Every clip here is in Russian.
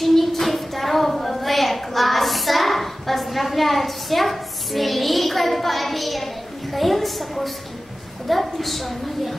Ученики второго В класса поздравляют всех с Великой Победой. Михаил Исаковский, куда пришел, не ехал.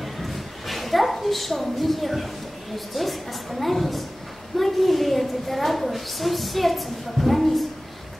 Куда пришел, не ехал. Но здесь остановись. Могиле этой дорогой, всем сердцем поклонись.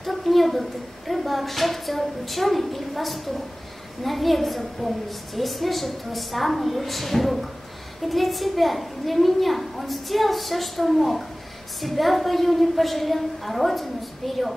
Кто б не был ты, рыбак, шахтер, ученый или пастух, навек запомни, здесь лежит твой самый лучший друг. И для тебя, и для меня он сделал все, что мог. Себя в бою не пожалел, а родину сберег.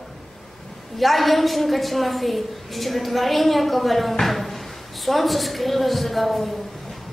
Я Емченко Тимофей, стихотворение Коваленкова. Солнце скрылось за горою,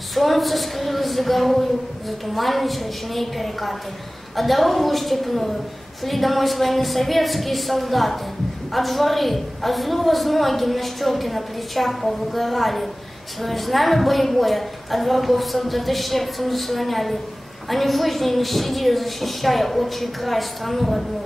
солнце скрылось за горою, затуманились речные перекаты. А дорогу степную шли домой с войны советские солдаты. От жары, от злого зноя гимнастерки на плечах повыгорали. Свое знамя боевое от врагов солдаты сердцем заслоняли. Они в жизни не щадили, защищая отчий край, страну родную.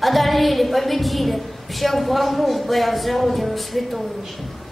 Одолели, победили всех врагов боях за родину святую.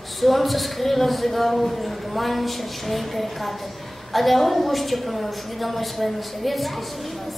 Солнце скрылось за горою, затуманились речные перекаты. А дорогу степную шли домой с войны советские солдаты.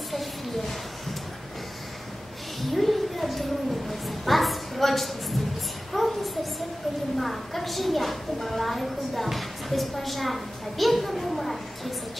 Юлия друга, запас прочности. До сих пор не совсем понимаю, как же я, мала и худа, сквозь пожар победному через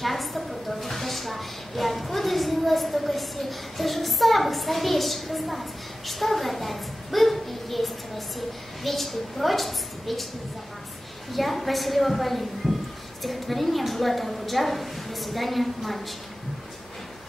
часто путовых дошла. И откуда взялась столько сил, даже в самых слабейших из нас. Что гадать, был и есть Василий, вечной прочности, вечный запас. Я Василева Полина. Стихотворение Булата Абуджава «До свидания, мальчики».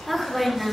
Ах, война,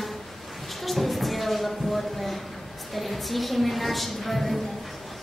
что ж ты сделала, подлая? Стали тихими наши дворы,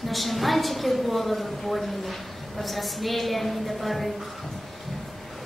Наши мальчики головы подняли, Повзрослели они до поры.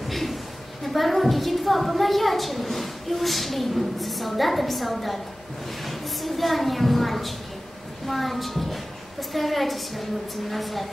На пороге едва помаячили И ушли за солдатом солдат. До свидания, мальчики, мальчики, Постарайтесь вернуться назад.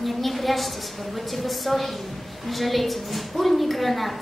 Нет, не прячьтесь вы, будьте высокими, Не жалейте ни пуль, ни гранат.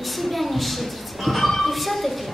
И себя не щадите. И все-таки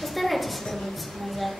постарайтесь вернуться назад.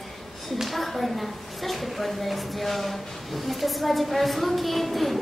Ах, война, все, что подлая сделала. Вместо свадеб разлуки и дым.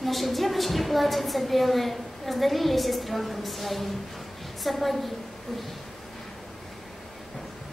Наши девочки платьица белые раздалили сестренкам своим. Сапоги. Ой.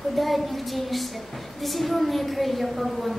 Куда от них денешься? Да зеленые крылья погон.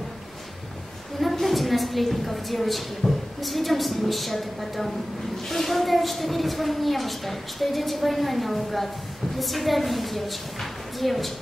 Не наплюйте на сплетников, девочки. Мы сведем с ними счеты потом. Пусть болтают, что верить вам не во что, что идете войной наугад. До свидания, девочки. Девочки,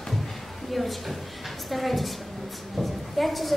девочки, старайтесь вернуться назад. Пять из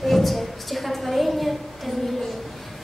поэзии, стихотворение Томилина.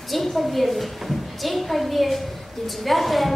День Победы. День Победы, 9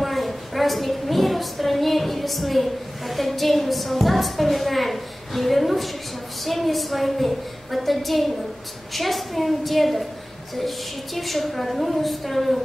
мая, праздник мира в стране и весны. В этот день мы солдат вспоминаем, не вернувшихся в семьи с войны. В этот день мы чествуем дедов, защитивших родную страну,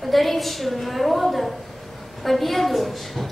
подаривших народа победу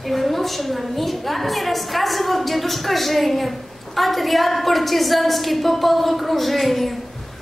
и вернувшим нам мир. Нам не рассказывал дедушка Женя. Отряд партизанский попал в окружение.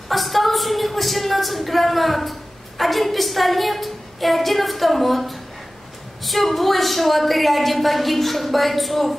Осталось у них 18 гранат, один пистолет и один автомат. Все больше в отряде погибших бойцов.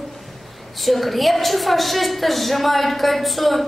Все крепче фашисты сжимают кольцо.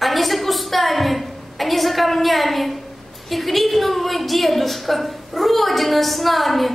Они за кустами, они за камнями. И крикнул мой дедушка, Родина с нами.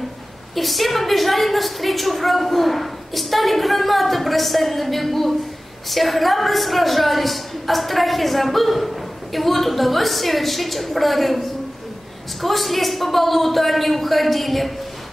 И все побежали навстречу врагу и стали гранаты бросать на бегу. Все храбро сражались, о страхе забыл, и вот удалось совершить прорыв. Сквозь лес по болоту они уходили,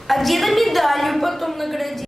а деда медалью потом наградили.